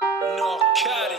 Narcotic.